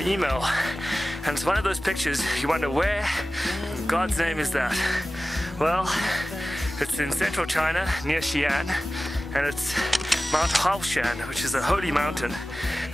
this photograph in an email, and it's one of those pictures you wonder where God's name is that. Well, it's in central China near Xi'an, and it's Mount Huashan, which is a holy mountain.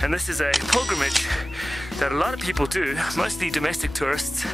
And this is a pilgrimage that a lot of people do, mostly domestic tourists,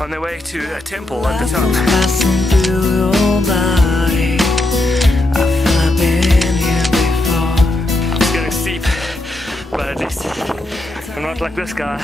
on their way to a temple at the top. Passing through your body. I feel I've been here before. It's getting steep, but not like this guy.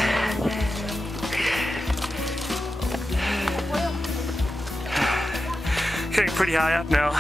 Getting pretty high up now,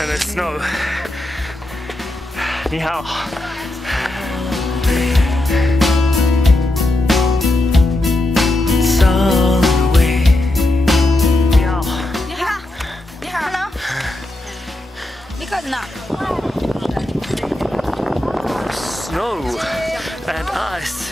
and there's snow. Ni hao. Snow and ice.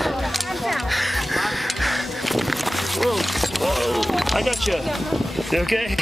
Whoa, whoa, I got you. You okay?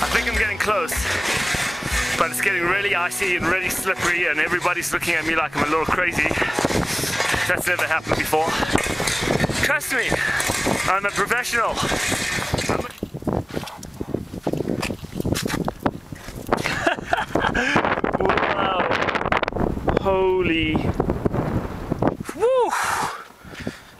I think I'm getting close, but it's getting really icy and really slippery, and everybody's looking at me like I'm a little crazy. That's never happened before. Trust me, I'm a professional.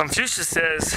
Confucius says,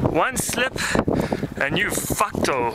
one slip and you fuckto.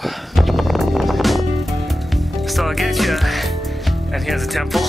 So I'll get you. And here's a temple.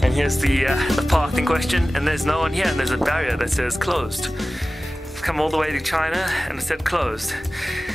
And here's the, uh, the path in question. And there's no one here. And there's a barrier that says closed. I've come all the way to China and it said closed.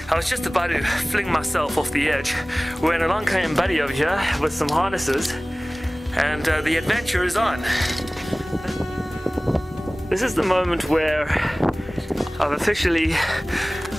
I was just about to fling myself off the edge when along came Buddy over here with some harnesses and uh, the adventure is on. This is the moment where I've officially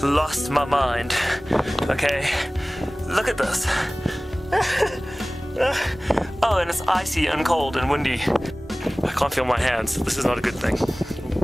lost my mind. Okay, look at this. oh, and it's icy and cold and windy. I can't feel my hands. This is not a good thing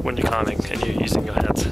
when you're climbing and you're using your hands.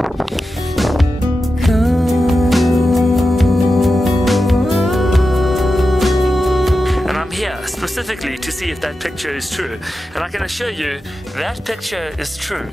And I'm here specifically to see if that picture is true. And I can assure you that picture is true.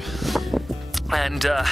And uh,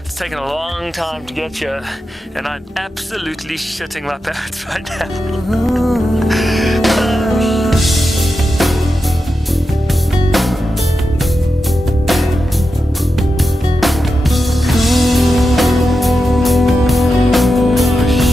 it's taken a long time to get here, and I'm absolutely shitting my pants right now.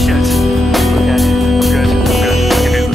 Shit. Okay, good. Good. I can do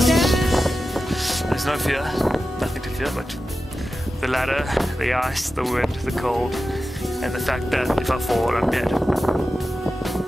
this. There's no fear, nothing to fear but the ladder, the ice, the wind, the cold, and the fact that if I fall, I'm dead.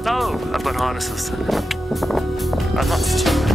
No, I've got harnesses. I'm not stupid.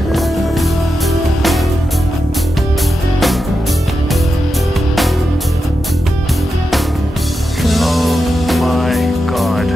Oh my god.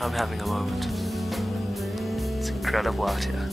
I'm having a moment. It's incredible out here.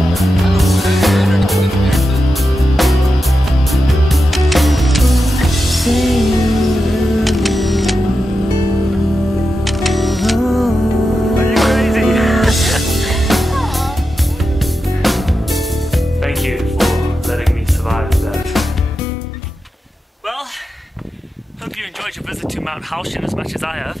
Mount Huashan as much as I have.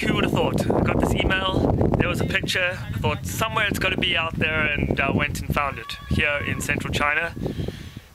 Who would have thought? I got this email, there was a picture, thought somewhere it's got to be out there and I went and found it here in central China.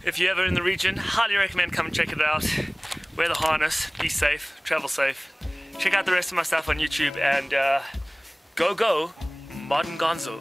If you're ever in the region, highly recommend come and check it out. Wear the harness, be safe, travel safe. Check out the rest of my stuff on YouTube and uh, go go, Modern Gonzo.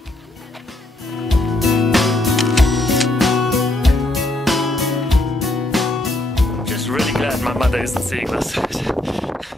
My mother isn't seeing this.